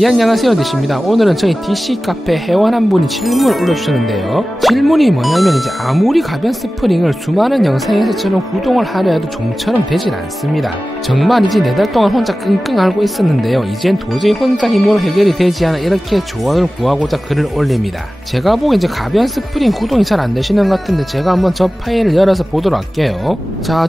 예 안녕하세요. DC입니다. 오늘은 저희 DC 카페 회원 한 분이 질문을 올려주셨는데요. 질문이 뭐냐면 이제 아무리 가변 스프링을 수많은 영상에서처럼 구동을 하려 해도 좀처럼 되질 않습니다. 정말 이제 네 달 동안 혼자 끙끙 앓고 있었는데요. 이젠 도저히 혼자 힘으로 해결이 되지 않아 이렇게 조언을 구하고자 글을 올립니다. 제가 보기엔 이제 가변 스프링 구동이 잘 안 되시는 것 같은데 제가 한번 저 파일을 열어서 보도록 할게요. 자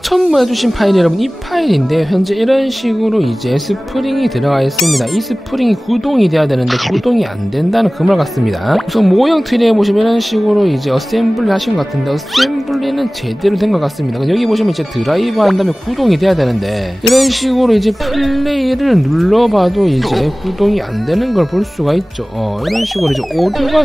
첨부해주신 파일 여러분 이 파일인데 현재 이런 식으로 이제 스프링이 들어가 있습니다. 이 스프링이 구동이 돼야 되는데 구동이 안 된다는 그 말 같습니다. 우선 모형 트리에 보시면 이런 식으로 이제 assembly 하신 것 같은데 assembly는 제대로 된 것 같습니다. 여기 보시면 이제 드라이브 한 다음에 구동이 돼야 되는데 이런 식으로 이제 플레이를 눌러봐도 이제 구동이 안 되는 걸 볼 수가 있죠. 어, 이런 식으로 이제 오류가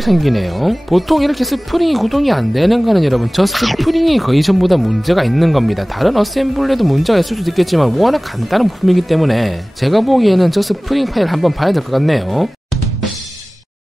생기네요. 보통 이렇게 스프링이 구동이 안 되는 거는 여러분 저 스프링이 거의 전부 다 문제가 있는 겁니다. 다른 assembly도 문제가 있을 수도 있겠지만 워낙 간단한 부품이기 때문에 제가 보기에는 저 스프링 파일 한번 봐야 될 것 같네요. 않네요.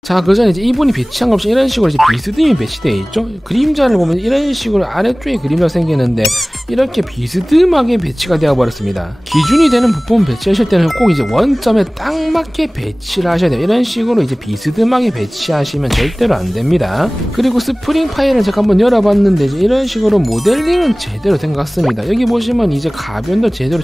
자, 그 전에 이제 이분이 배치한 것 없이 이런 식으로 이제 비스듬히 배치되어 있죠? 그림자를 보면 이런 식으로 아래쪽에 그림자가 생기는데 이렇게 비스듬하게 배치가 되어 버렸습니다. 기준이 되는 부품 배치하실 때는 꼭 이제 원점에 딱 맞게 배치를 하셔야 돼요. 이런 식으로 이제 비스듬하게 배치하시면 절대로 안 됩니다. 그리고 스프링 파일을 제가 한번 열어봤는데 이제 이런 식으로 모델링은 제대로 된 것 같습니다. 여기 보시면 이제 가변도 제대로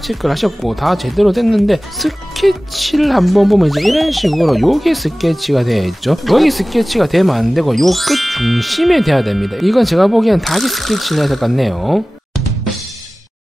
체크를 하셨고 다 제대로 됐는데 스케치를 한번 보면 이제 이런 식으로 요게 스케치가 되어 있죠. 여기 스케치가 되면 안 되고 요 끝 중심에 돼야 됩니다. 이건 제가 보기엔 다시 될것 같네요.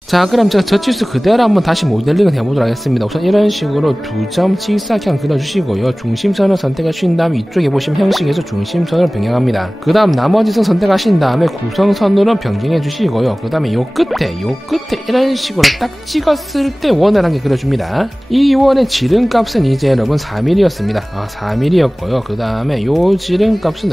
자 그럼 제가 저 치수 그대로 한번 다시 모델링을 해보도록 하겠습니다. 우선 이런 식으로 두 점 직사각형 그려주시고요. 중심선을 선택하신 다음 이쪽에 보시면 형식에서 중심선을 변경합니다. 그 다음 나머지 선 선택하신 다음에 구성선으로 변경해 주시고요. 그 다음에 요 끝에 요 끝에 이런 식으로 딱 찍었을 때 원을 한 개 그려줍니다. 이 원의 지름값은 이제 여러분 4mm였습니다. 아 4mm였고요. 그 다음에 요 지름값은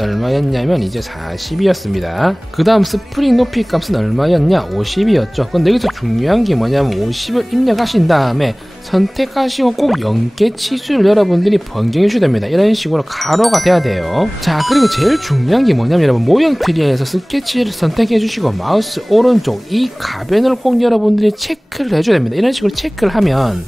얼마였냐면 이제 40이었습니다. 그 다음 스프링 높이 값은 얼마였냐? 50이었죠. 근데 여기서 중 중요한 게 뭐냐면 50을 입력하신 다음에 선택하시고 꼭 연계 치수를 여러분들이 변경해 주셔야 됩니다. 이런 식으로 괄호가 돼야 돼요. 자 그리고 제일 중요한 게 뭐냐면 여러분 모형 트리에서 스케치를 선택해 주시고 마우스 오른쪽 이 가변을 꼭 여러분들이 체크를 해줘야 됩니다. 이런 식으로 체크를 하면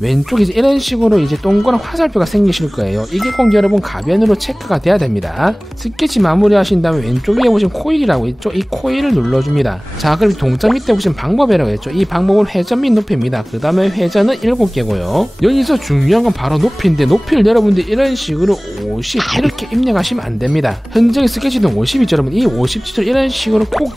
왼쪽에 이제 이런 식으로 이제 동그란 화살표가 생기실 거예요. 이게 꼭 여러분 가변으로 체크가 돼야 됩니다. 스케치 마무리 하신 다음에 왼쪽에 보시면 코일이라고 있죠. 이 코일을 눌러줍니다. 자 그리고 동작 밑에 보시면 방법이라고 했죠. 이 방법은 회전 및 높이입니다. 그 다음에 회전은 7개고요. 거고요. 여기서 중요한 건 바로 높이인데 높이를 여러분들 이런 식으로 50 이렇게 입력하시면 안 됩니다. 현재 스케치는 50이죠 여러분. 이 50 치수를 이런 식으로 콕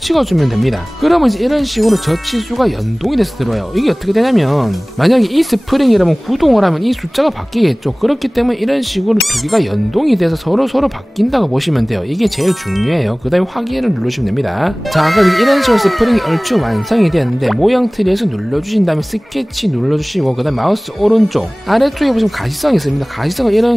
찍어주면 됩니다. 그러면 이제 이런 식으로 저 치수가 연동이 돼서 들어와요. 이게 어떻게 되냐면 만약에 이 스프링이 여러분 구동을 하면 이 숫자가 바뀌겠죠. 그렇기 때문에 이런 식으로 두 개가 연동이 돼서 서로 서로 바뀐다고 보시면 돼요. 이게 제일 중요해요. 그 다음에 확인을 누르시면 됩니다. 자 그럼 이런 식으로 스프링이 얼추 완성이 되었는데 모형 트리에서 눌러주신 다음에 스케치 눌러주시고 그 다음 마우스 오른쪽 아래쪽에 보시면 가시성이 있습니다. 가시성을 이런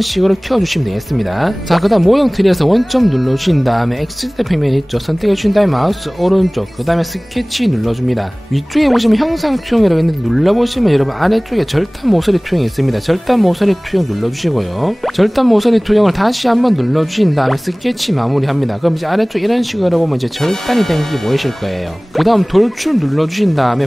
식으로 켜주시면 되겠습니다. 자 그 다음 모형 트리에서 원점 눌러주신 다음에 XZ 평면 있죠. 선택해 주신 다음에 마우스 오른쪽 그 다음에 스케치 눌러줍니다. 위쪽에 보시면 형상 투영이라고 있는데 눌러보시면 여러분 아래쪽에 절단 모서리 투영이 있습니다. 절단 모서리 투영 눌러주시고요. 절단 모서리 투영을 다시 한번 눌러주신 다음에 스케치 마무리합니다. 그럼 이제 아래쪽 이런 식으로 보면 이제 절단이 된 게 보이실 거예요. 그 다음 돌출 눌러주신 다음에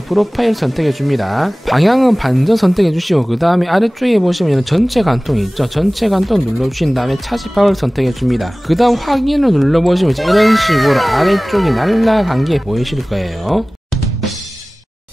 프로파일 선택해 줍니다. 방향은 반전 선택해 주시고 그 다음에 아래쪽에 보시면 전체 간통이 있죠. 전체 간통 눌러주신 다음에 차지팝을 선택해 줍니다. 그 다음 확인을 눌러보시면 이런 식으로 아래쪽이 날라간 게 보이실 거예요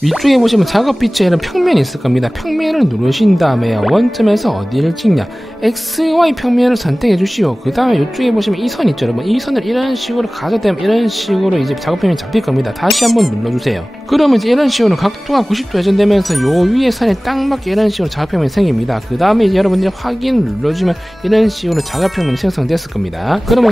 위쪽에 보시면 작업 빛에 이런 평면이 있을 겁니다. 평면을 누르신 다음에 원점에서 어디를 찍냐 XY 평면을 선택해 주시고 그 다음에 이쪽에 보시면 이 선 있죠 여러분 이 선을 이런 식으로 갖다 대면 이런 식으로 이제 작업 평면이 잡힐 겁니다. 다시 한번 눌러주세요. 그러면 이제 이런 식으로 각도가 90도 회전되면서 요 위에 선에 딱 맞게 이런 식으로 작업 평면이 생깁니다. 그 다음에 이제 여러분들이 확인 눌러주면 이런 식으로 작업 평면이 생성됐을 겁니다. 그러면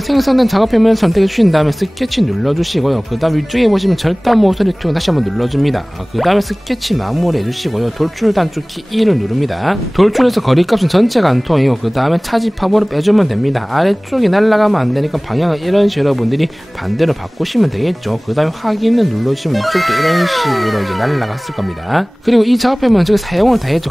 생성된 작업 평면을 선택해 주신 다음에 스케치 눌러주시고요. 그 다음 위쪽에 보시면 절단 모서리 투영 다시 한번 눌러줍니다. 아, 그 다음에 스케치 마무리 해주시고요. 돌출 단축 키 2를 누릅니다. 돌출해서 거리값은 전체 관통이고 그 다음에 차집합으로 빼주면 됩니다. 아래쪽이 날아가면 안 되니까 방향을 이런 식으로 여러분들이 반대로 바꾸시면 되겠죠. 그 다음에 확인을 눌러주시면 이쪽도 이런 식으로 이제 날아갔을 겁니다. 그리고 이 작업평면 지금 사용을 다 했죠.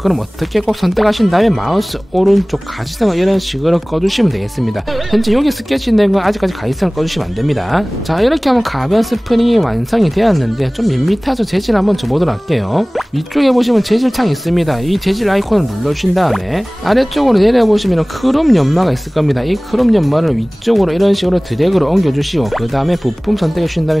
그럼 어떻게 꼭 선택하신 다음에 마우스 오른쪽 가시성을 이런 식으로 꺼주시면 되겠습니다. 현재 여기 스케치 된 건 아직까지 가시성을 꺼주시면 안 됩니다. 자 이렇게 하면 가변 스프링이 완성이 되었는데 좀 밋밋하죠. 재질 한번. 눌러 보도록 할게요. 위쪽에 보시면 재질창 있습니다. 이 재질 아이콘을 눌러주신 다음에 아래쪽으로 내려보시면 크롬 연마가 있을 겁니다. 이 크롬 연마를 위쪽으로 이런 식으로 드래그로 옮겨주시고 그 다음에 부품 선택해 주신 다음에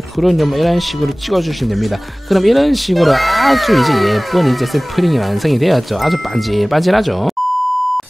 크롬 연마 이런 식으로 찍어주시면 됩니다. 그럼 이런 식으로 아주 이제 예쁜 이제 스프링이 완성이 되었죠. 아주 반질반질하죠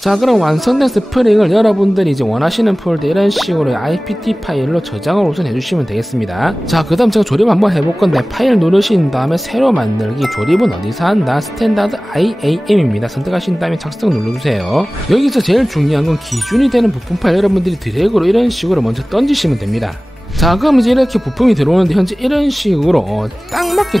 자 그럼 완성된 스프링을 여러분들이 이제 원하시는 폴더 이런 식으로 IPT 파일로 저장을 우선 해주시면 되겠습니다. 자 그 다음 제가 조립 한번 해볼 건데 파일 누르신 다음에 새로 만들기 조립은 어디서 한다? Standard IAM입니다. 선택하신 다음에 작성 눌러주세요. 여기서 제일 중요한 건 기준이 되는 부품 파일 여러분들이 드래그로 이런 식으로 먼저 던지시면 됩니다. 자 그럼 이제 이렇게 부품이 들어오는데 현재 이런 식으로 어, 딱 맞게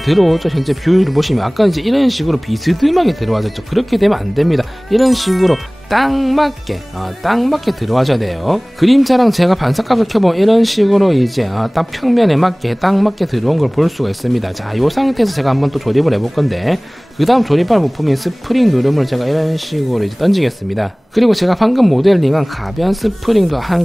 들어오죠. 현재 view를 보시면. 아까 이제 이런 식으로 비스듬하게 들어와졌죠. 그렇게 되면 안 됩니다. 이런 식으로 딱 맞게 어, 딱 맞게 들어와줘야 돼요. 그림자랑 제가 반사값을 켜보면 이런 식으로 이제 어, 딱 평면에 맞게 딱 맞게 들어온 걸 볼 수가 있습니다. 자이 상태에서 제가 한번 또 조립을 해볼 건데 그 다음 조립할 부품인 스프링 누름을 제가 이런 식으로 이제 던지겠습니다 그리고 제가 방금 모델링한 가변 스프링도 한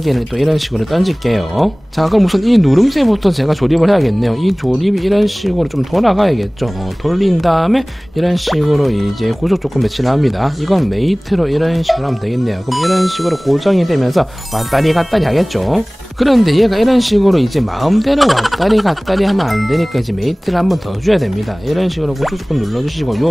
개를 또 이런 식으로 던질게요. 자 그럼 우선 이 누름쇠부터 제가 조립을 해야겠네요. 이 조립이 이런 식으로 좀 돌아가야겠죠. 어, 돌린 다음에 이런 식으로 이제 구속 조건 배치를 합니다. 이건 mate로 이런 식으로 하면 되겠네요. 그럼 이런 식으로 고정이 되면서 왔다리 갔다리 하겠죠 그런데 얘가 이런 식으로 이제 마음대로 왔다리 갔다리 하면 안 되니까 이제 mate를 한번 더 줘야 됩니다. 이런 식으로 구속 조건 눌러주시고 요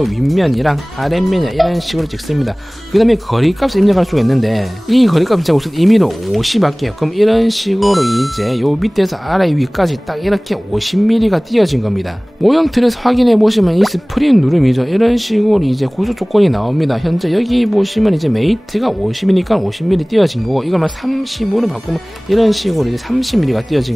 윗면이랑 아랫면이 이런 식으로 찍습니다. 그 다음에 거리값을 입력할 수가 있는데 이 거리값을 제가 우선 임의로 50 할게요. 그럼 이런 식으로 이제 요 밑에서 아래 위까지 딱 이렇게 50mm가 띄어진 겁니다. 모형 트리에서 확인해 보시면 이 스프링 누름이죠. 이런 식으로 이제 구속 조건이 나옵니다. 현재 여기 보시면 이제 mate가 50이니까 50mm 띄어진 거고 이걸만 30으로 바꾸면 이런 식으로 이제 30mm가 띄어진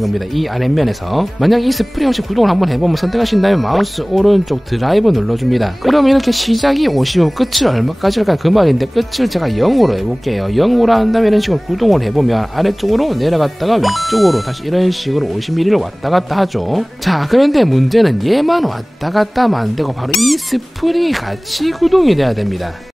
겁니다. 이 아랫면에서. 만약 이 스프링 없이 구동을 한번 해보면 선택하신 다음에 마우스 오른쪽 드라이브 눌러줍니다. 그러면 이렇게 시작이 50이고 끝을 얼마까지 할까 그 말인데 끝을 제가 0으로 해볼게요. 0으로 한 다음에 이런 식으로 구동을 해보면 아래쪽으로 내려갔다가 위쪽으로 다시 이런 식으로 50mm를 왔다 갔다 하죠. 자 그런데 문제는 얘만 왔다 갔다 되고 바로 이 스프링이 같이 구동이 돼야 됩니다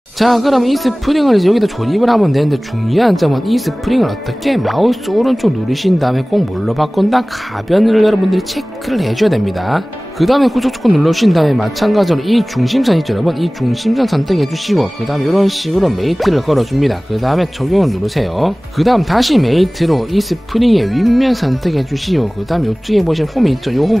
자 그럼 이 스프링을 이제 여기다 조립을 하면 되는데 중요한 점은 이 스프링을 어떻게 마우스 오른쪽 누르신 다음에 꼭 뭘로 바꾼다? 가변을 여러분들이 체크를 해줘야 됩니다 그 다음에 구속 조건 눌러주신 다음에 마찬가지로 이 중심선 있죠 여러분? 이 중심선 선택해 주시고 그 다음에 이런 식으로 mate를 걸어줍니다. 그 다음에 적용을 누르세요. 그 다음 다시 mate로 이 스프링의 윗면 선택해 주시고 그 다음에 이쪽에 보시면 홈이 있죠? 요 홈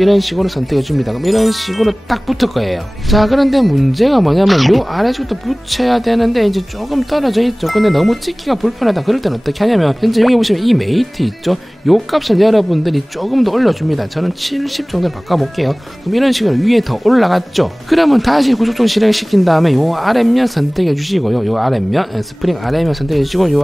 이런 식으로 선택해 줍니다. 그럼 이런 식으로 딱 붙을 거예요. 자 그런데 문제가 뭐냐면 요 아래쪽부터 붙여야 되는데 이제 조금 떨어져 있죠? 근데 너무 찍기가 불편하다. 그럴 때는 어떻게 하냐면 현재 여기 보시면 이 mate 있죠? 요 값을 여러분들이 조금 더 올려줍니다. 저는 70 정도를 바꿔볼게요 그럼 이런 식으로 위에 더 올라갔죠. 그러면 다시 구속조건 실행시킨 다음에 요 아랫면 선택해 주시고요. 요 아랫면 예, 스프링 아랫면 선택해 주시고 요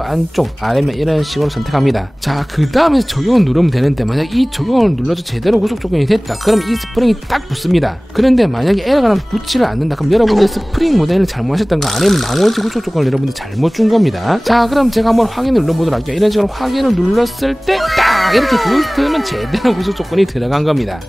안쪽 아랫면 이런 식으로 선택합니다. 자 그 다음에 적용을 누르면 되는데 만약 이 적용을 눌러서 제대로 구속 조건이 됐다. 그럼 이 스프링이 딱 붙습니다. 그런데 만약에 에러가 나면 붙지를 않는다. 그럼 여러분들 스프링 모델을 잘못하셨던 거 아니면 나머지 구속 조건을 여러분들 잘못 준 겁니다. 자 그럼 제가 한번 확인을 눌러보도록 할게요. 이런 식으로 확인을 눌렀을 때 딱 이렇게 붙으면 제대로 구속 조건이 들어간 겁니다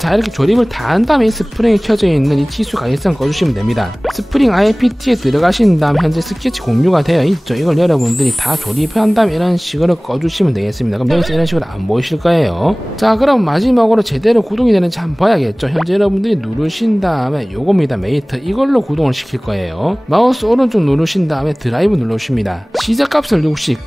자 이렇게 조립을 다 한 다음에 이 스프링이 켜져 있는 이 치수 가시성 꺼주시면 됩니다. 스프링 IPT에 들어가신 다음 현재 스케치 공유가 되어 있죠. 이걸 여러분들이 다 조립한 다음에 이런 식으로 꺼주시면 되겠습니다. 그럼 여기서 이런 식으로 안 보이실 거예요. 자 그럼 마지막으로 제대로 구동이 되는지 한번 봐야겠죠. 현재 여러분들이 누르신 다음에 요겁니다. mate 이걸로 구동을 시킬 거예요. 마우스 오른쪽 누르신 다음에 드라이브 눌러주십니다. 시작값을 60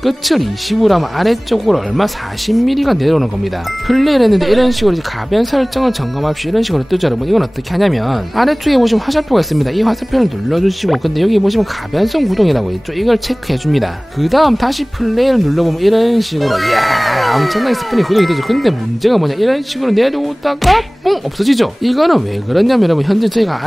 끝을 20으로 하면 아래쪽으로 얼마 40mm가 내려오는 겁니다. 플레이를 했는데 이런 식으로 가변 설정을 점검합시다. 이런 식으로 뜨죠 여러분 이건 어떻게 하냐면 아래쪽에 보시면 화살표가 있습니다. 이 화살표를 눌러주시고 근데 여기 보시면 가변성 구동이라고 있죠. 이걸 체크해 줍니다. 그 다음 다시 플레이를 눌러보면 이런 식으로 이야 엄청나게 스프링 구동이 되죠. 근데 문제가 뭐냐. 이런 식으로 내려오다가 뽕 없어지죠. 이거는 왜 그러냐면 여러분 현재 저희가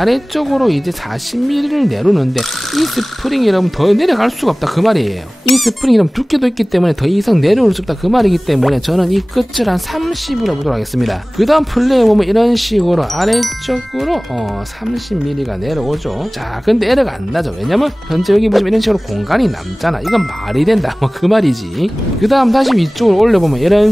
아래쪽으로 이제 40mm를 내려오는데 이 스프링이 여러분 더 내려갈 수가 없다. 그 말이에요. 이 스프링이 여러분 두께도 있기 때문에 더 이상 내려올 수 없다. 그 말이기 때문에 저는 이 끝을 한 30으로 해보도록 하겠습니다. 그 다음 플레이 보면 이런 식으로 아래쪽으로 어 30mm가 내려오죠. 자 근데 에러가 안 나죠. 왜냐면 현재 여기 보시면 이런 식으로 공간이 남잖아. 이건 말이 된다. 뭐 그 말이지. 그 다음 다시 위쪽으로 올려보면 이런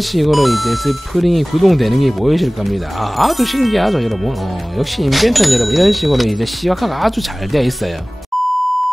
식으로 이제 스프링이 구동되는 게 보이실 겁니다. 아, 아주 신기하죠 여러분. 어, 역시 Inventor는 여러분 이런 식으로 이제 시각화가 아주 잘 되어 있어요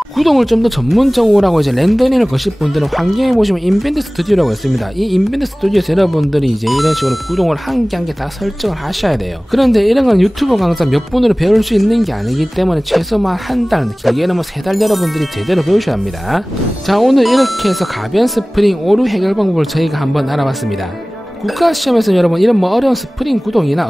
구동을 좀 더 전문적으로 이제 렌더링을 거실 분들은 환경에 보시면 Inventor Studio라고 있습니다. 이 Inventor Studio에서 여러분들이 이제 이런 식으로 구동을 한 개 한 개 다 설정을 하셔야 돼요. 그런데 이런 건 유튜버 강사 몇 분으로 배울 수 있는 게 아니기 때문에 최소만 한 달, 길게는 뭐 세 달 여러분들이 제대로 배우셔야 합니다. 자, 오늘 이렇게 해서 가변 스프링 오류 해결 방법을 저희가 한번 알아봤습니다. 국가시험에서 여러분 이런 뭐 어려운 스프링 구동이나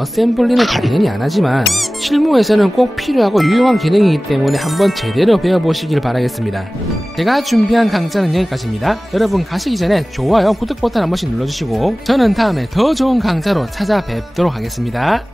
어셈블리는 당연히 안 하지만 실무에서는 꼭 필요하고 유용한 기능이기 때문에 한번 제대로 배워보시길 바라겠습니다. 제가 준비한 강좌는 여기까지입니다. 여러분 가시기 전에 좋아요, 구독 버튼 한 번씩 눌러주시고 저는 다음에 더 좋은 강좌로 찾아뵙도록 하겠습니다.